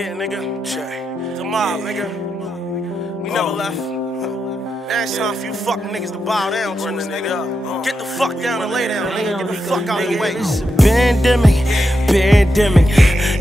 it, nigga. Check. The mob, nigga. We never left. Now it's time for you fucking niggas to bow down to us, nigga. Get the fuck down and lay down, nigga. Get the fuck out of the way. It's a Bandemic, bandemic,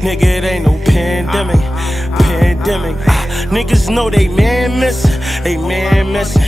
nigga, it ain't no pandemic, pandemic. Niggas know they man missing, they man missing.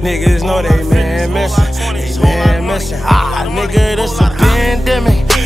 Niggas know they man missing, they man missing. Ah, nigga, this a pandemic.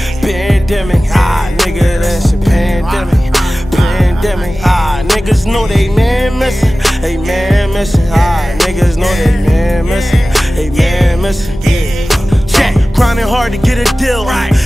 Niggas know they man missing, they man missing. Ah, niggas know they man missing, they man missing. Yeah. Check. Grinding hard to get a deal.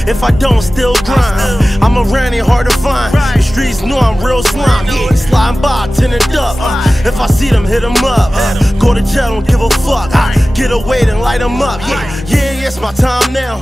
If I don't, still grind. I'm around here hard to find. The streets know I'm real slime. Yeah, sliding by, tinted up. Uh, if I see them, hit them up. Uh, go to jail, don't give a fuck. Uh, get away, then light them up. Yeah, yeah, yeah, it's my time now.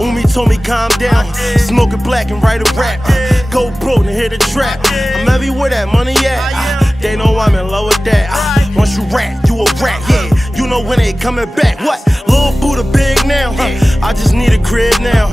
Umi told me calm down. Smoking black and write a rap. Uh, go broke and hit a trap. I'm everywhere that money at. Uh, they know I'm in love with that. Uh, once you rap, you a rat. Yeah, you know when they coming back. What? Little Boodah big now. Huh? I just need a crib now.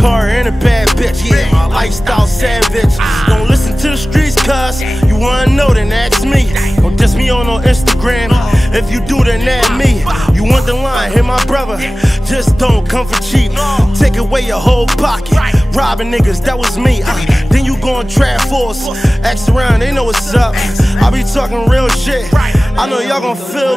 Car and a bad bitch. Yeah, my lifestyle savage. Don't listen to the streets, cuz you wanna know, then ask me. Don't diss me on no Instagram. If you do, then add me. You want the line, hit my brother. Just don't come for cheap. Take away your whole pocket. Robbing niggas, that was me. Uh, then you gon' trap force. X around, they know what's up. I be talking real shit. I know y'all gon' feel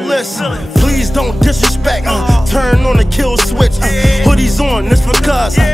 this. Please don't disrespect. Uh, turn on the kill switch. Uh, hoodies on, this for because. Uh, 10 block, I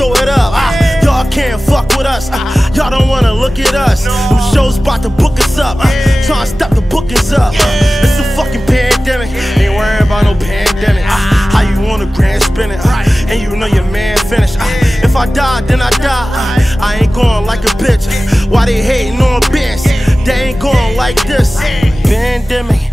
throw it up. Uh, y'all can't fuck with us. Uh, y'all don't wanna look at us. Them shows about to book us up. Uh, tryna stop the bookings up. Uh, it's a fucking bandemic. Ain't worrying about no pandemic. Uh, how you want a grand spinning? Uh, and you know your man finished. Uh, if I die, then I die. I ain't going like a bitch. Why they hating on bands? They ain't going like this. Bandemic,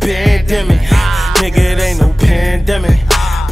bandemic. Nigga, it ain't no pandemic.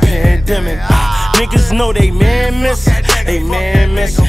Pandemic. Niggas know they man missing. They man missing.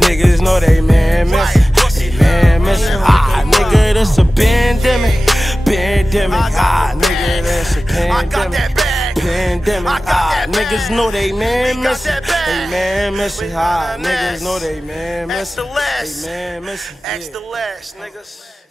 Niggas know they man missing. They man missing. Ah, nigga, this a pandemic. Pandemic. Ah, nigga, this a pandemic. Pandemic. Ah, niggas know they man missing. They man missing. Ah, niggas know they man missing. They man missing. Ask the last, niggas.